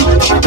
you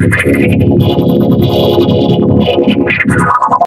ああ。